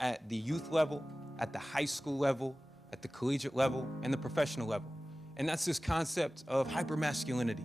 at the youth level, at the high school level, at the collegiate level, and the professional level. And that's this concept of hypermasculinity,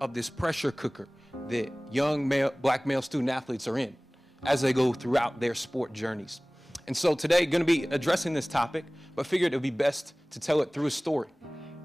of this pressure cooker that young male, black male student athletes are in as they go throughout their sport journeys. And so today, going to be addressing this topic, but figured it would be best to tell it through a story.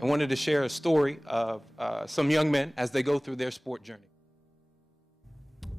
I wanted to share a story of uh, some young men as they go through their sport journey.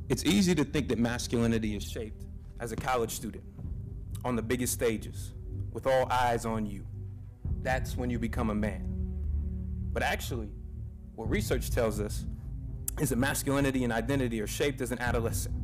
It's easy to think that masculinity is shaped as a college student on the biggest stages with all eyes on you. That's when you become a man. But actually, what research tells us is that masculinity and identity are shaped as an adolescent.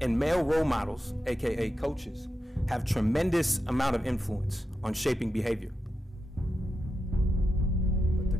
And male role models, aka coaches, have tremendous amount of influence on shaping behavior.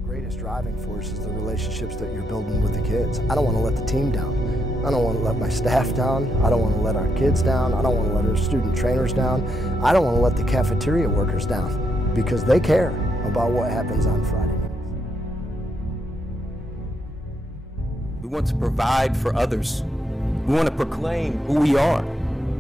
Greatest driving force is the relationships that you're building with the kids. I don't want to let the team down. I don't want to let my staff down. I don't want to let our kids down. I don't want to let our student trainers down. I don't want to let the cafeteria workers down because they care about what happens on Friday nights. We want to provide for others. We want to proclaim who we are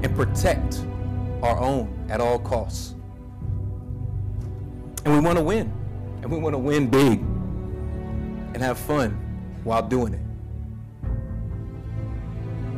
and protect our own at all costs. And we want to win. And we want to win big and have fun while doing it.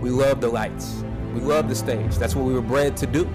We love the lights. We love the stage. That's what we were bred to do.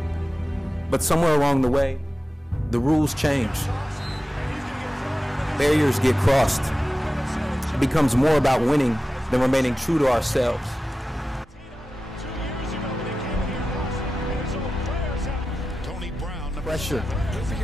But somewhere along the way, the rules change. Barriers get crossed. It becomes more about winning than remaining true to ourselves. Pressure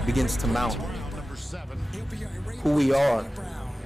begins to mount. Who we are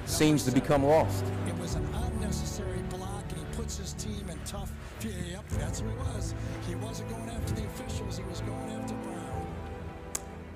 seems to become lost. It was an unnecessary block, and he puts his team in tough. Yep, that's who he was. He wasn't going after the officials, he was going after Brown.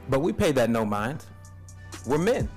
But we pay that no mind. We're men.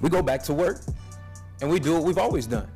We go back to work and we do what we've always done.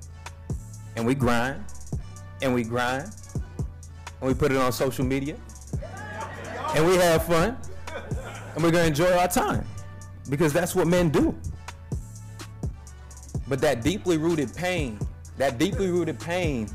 And we grind and we grind and we put it on social media and we have fun and we're going to enjoy our time because that's what men do. But that deeply rooted pain, that deeply rooted pain,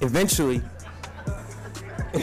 eventually,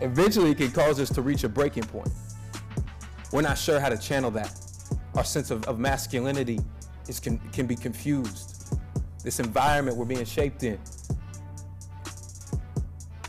eventually can cause us to reach a breaking point. We're not sure how to channel that. Our sense of, of masculinity is can, can be confused. This environment we're being shaped in.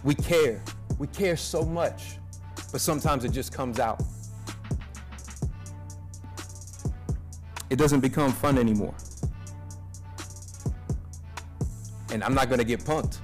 We care. We care so much, but sometimes it just comes out. It doesn't become fun anymore. And I'm not gonna get punked.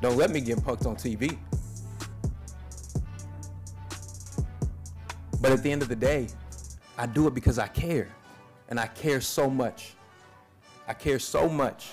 Don't let me get punked on TV. But at the end of the day, I do it because I care. And I care so much. I care so much.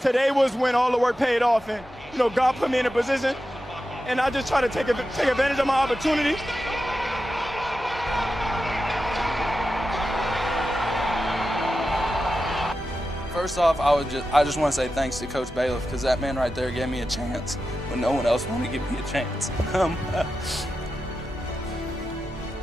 Today was when all the work paid off, and you know God put me in a position, and I just try to take take advantage of my opportunity. First off, I would just I just want to say thanks to Coach Bailiff because that man right there gave me a chance when no one else wanted to give me a chance. Um,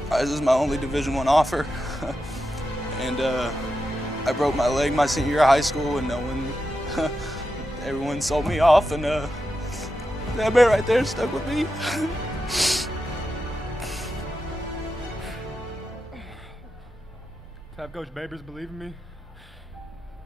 this is my only Division One offer, and uh, I broke my leg my senior year of high school, and no one, everyone sold me off, and uh, that man right there stuck with me. have Coach Babers believe in me,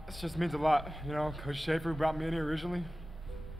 this just means a lot. You know, Coach Schaefer brought me in here originally.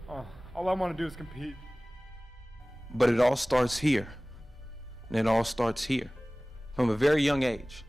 Oh, all I want to do is compete. But it all starts here. And it all starts here from a very young age.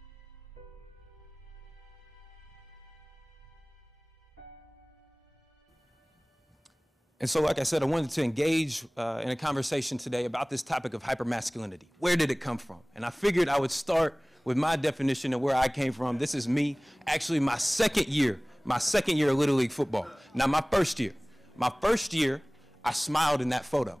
And so, like I said, I wanted to engage uh, in a conversation today about this topic of hypermasculinity. Where did it come from? And I figured I would start with my definition of where I came from. This is me, actually, my second year, my second year of Little League football. Now, my first year. My first year, I smiled in that photo.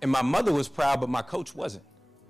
And my mother was proud, but my coach wasn't.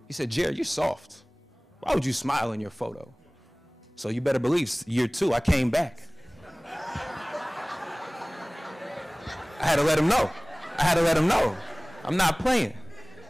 He said, Jarrod, you're soft. Why would you smile in your photo? So you better believe, year two, I came back. I had to let him know. I had to let him know. I'm not playing.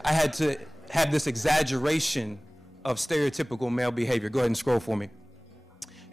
I had to have this exaggeration of stereotypical male behavior. Go ahead and scroll for me.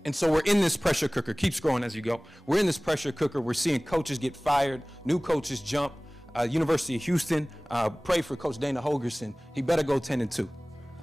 And so we're in this pressure cooker. Keep scrolling as you go. We're in this pressure cooker. We're seeing coaches get fired, new coaches jump. Uh, University of Houston, uh, pray for Coach Dana Holgorsen. He better go 10 and 2.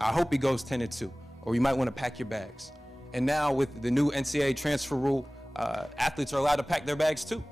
I hope he goes 10 and 2, or you might want to pack your bags. And now with the new NCAA transfer rule, uh, athletes are allowed to pack their bags too.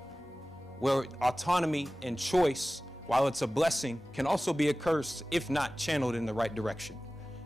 Where autonomy and choice, while it's a blessing, can also be a curse if not channeled in the right direction.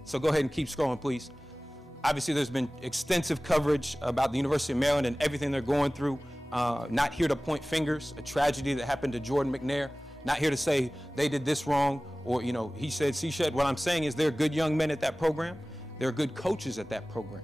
So go ahead and keep scrolling, please. Obviously, there's been extensive coverage about the University of Maryland and everything they're going through. Uh, not here to point fingers, a tragedy that happened to Jordan McNair. Not here to say they did this wrong or, you know, he said, she said. What I'm saying is there are good young men at that program. There are good coaches at that program.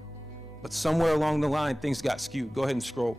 But somewhere along the line, things got skewed. Go ahead and scroll.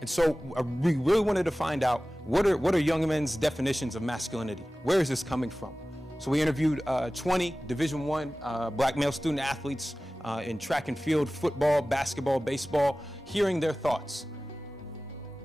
And so uh, we really wanted to find out what are, what are young men's definitions of masculinity? Where is this coming from? So we interviewed uh, 20 Division One uh, black male student athletes uh, in track and field, football, basketball, baseball, hearing their thoughts.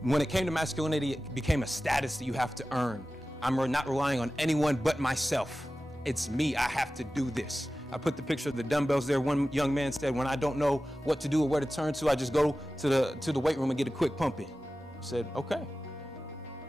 When it came to masculinity, it became a status that you have to earn. I'm not relying on anyone but myself. It's me. I have to do this. I put the picture of the dumbbells there. One young man said, when I don't know what to do or where to turn to, I just go to the, to the weight room and get a quick pump in. I said, okay.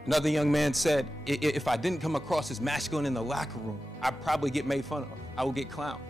Another young man said, if I didn't come across as masculine in the locker room, I'd probably get made fun of. I would get clowned.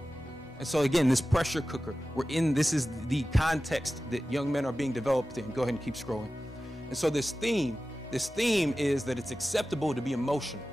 And so again, this pressure cooker, we're in, this is the context that young men are being developed in. Go ahead and keep scrolling. And so this theme, this theme is that it's acceptable to be emotional.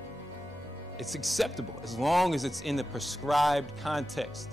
It's acceptable as long as it's in the prescribed context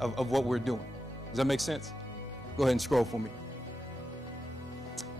of, of what we're doing. Does that make sense? Go ahead and scroll for me.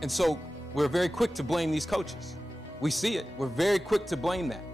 And so we're very quick to blame these coaches. We see it. We're very quick to blame that.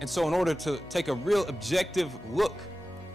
And so in order to take a real objective look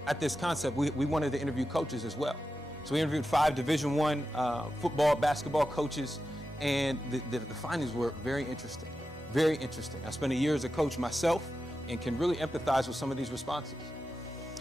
at this concept, we, we wanted to interview coaches as well. So we interviewed five Division One uh, football, basketball coaches, and the, the, the findings were very interesting. Very interesting. I spent a year as a coach myself and can really empathize with some of these responses.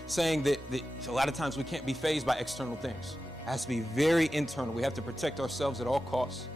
Saying that, that a lot of times we can't be phased by external things. It has to be very internal. We have to protect ourselves at all costs.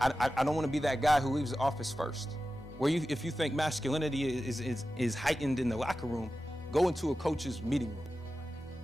I, I, I don't want to be that guy who leaves the office first. Where you, if you think masculinity is, is, is heightened in the locker room, go into a coach's meeting room.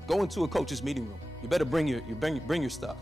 Go into a coach's meeting room. You better bring your, you bring, bring your stuff.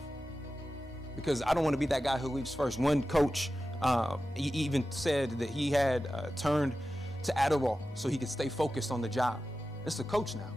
Because I don't want to be that guy who leaves first. One coach uh, he even said that he had uh, turned to Adderall so he could stay focused on the job. Is a coach now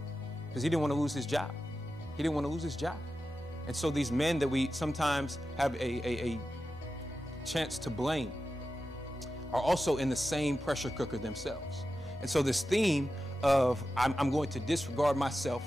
because he didn't want to lose his job. He didn't want to lose his job. And so these men that we sometimes have a, a, a chance to blame are also in the same pressure cooker themselves. And so this theme of I'm, I'm going to disregard myself,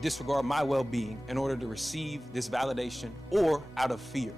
disregard my well-being in order to receive this validation or out of fear.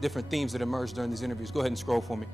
Different themes that emerge during these interviews. Go ahead and scroll for me.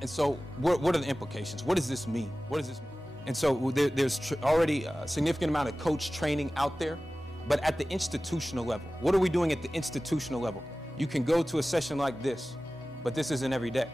And so what, what are the implications? What does this mean? What does this mean? And so there, there's already a significant amount of coach training out there, but at the institutional level, what are we doing at the institutional level? You can go to a session like this, but this isn't every day.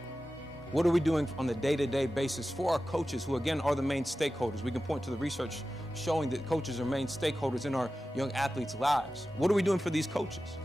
What are we doing on the day-to-day basis for our coaches who again are the main stakeholders? We can point to the research showing that coaches are main stakeholders in our young athletes' lives. What are we doing for these coaches?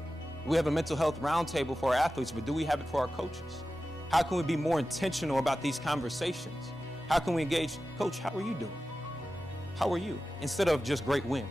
We have a mental health roundtable for our athletes, but do we have it for our coaches? How can we be more intentional about these conversations? How can we engage, Coach, how are you doing? How are you? Instead of just great win.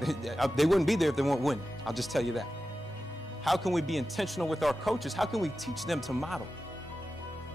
they wouldn't be there if they weren't winning. I'll just tell you that. How can we be intentional with our coaches? How can we teach them to model?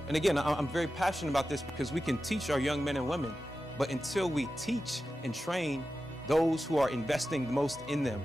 And again, I'm very passionate about this because we can teach our young men and women, but until we teach and train those who are investing the most in them,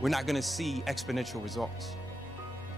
we're not going to see exponential results.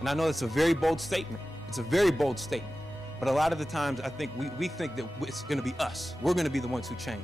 And I know that's a very bold statement. It's a very bold statement. But a lot of the times, I think we, we think that it's going to be us. We're going to be the ones who change.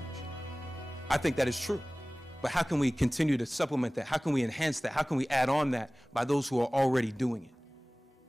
I think that is true. But how can we continue to supplement that? How can we enhance that? How can we add on that by those who are already doing it?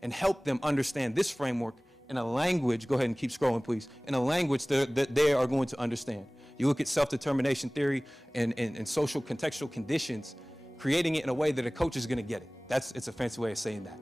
And help them understand this framework in a language, go ahead and keep scrolling, please, in a language that, they are going to understand. You look at self-determination theory and, and, and social contextual conditions, creating it in a way that a coach is going to get it. That's, it's a fancy way of saying that.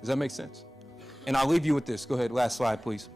Does that make sense? And I'll leave you with this. Go ahead, last slide, please.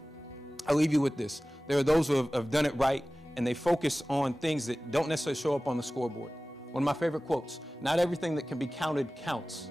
I'll leave you with this. There are those who have, have done it right, and they focus on things that don't necessarily show up on the scoreboard. One of my favorite quotes Not everything that can be counted counts,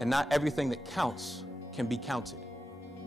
and not everything that counts can be counted.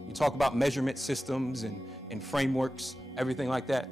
You talk about measurement systems and, and frameworks, everything like that.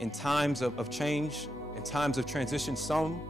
In times of, of change, in times of transition, some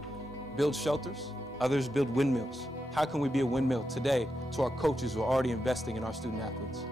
build shelters, Others build windmills. How can we be a windmill today to our coaches who are already investing in our student athletes?